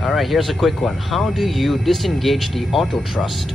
All right, here's a quick one. How do you disengage the auto thrust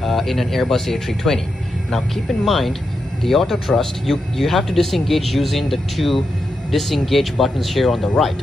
uh, in an Airbus A320? Now keep in mind, the auto thrust, you, you have to disengage using the two disengage buttons here on the right.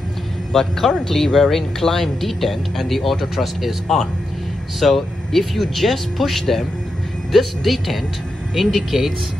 But currently we're in climb detent and the auto thrust is on. So if you just push them, this detent indicates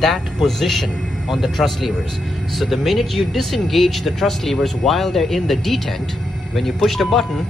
that position on the thrust levers. So the minute you disengage the thrust levers while they're in the detent, when you push the button,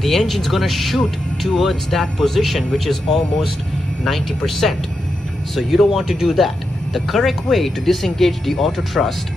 the engine's gonna shoot towards that position, which is almost 90%. So you don't want to do that. The correct way to disengage the auto thrust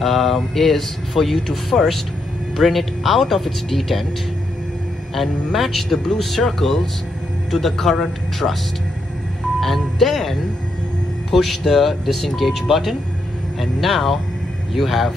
um, is for you to first bring it out of its detent and match the blue circles to the current thrust and then push the disengage button and now you have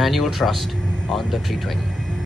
manual thrust on the 320